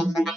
and then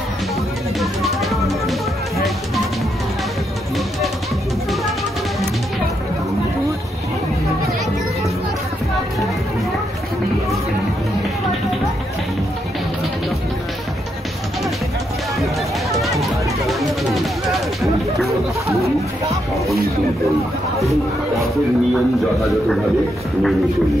পথের নিয়ম যথাযথভাবে মেনে চলি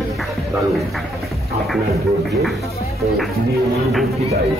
কারণ আপনার ধৈর্য ও নিয়মানুবর্তিতায়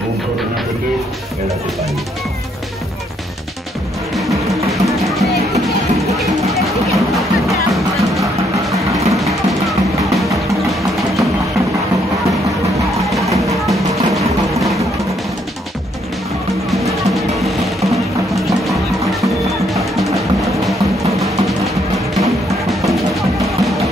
দুর্ঘটনা থেকে এড়াতে পারি।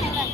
Yeah.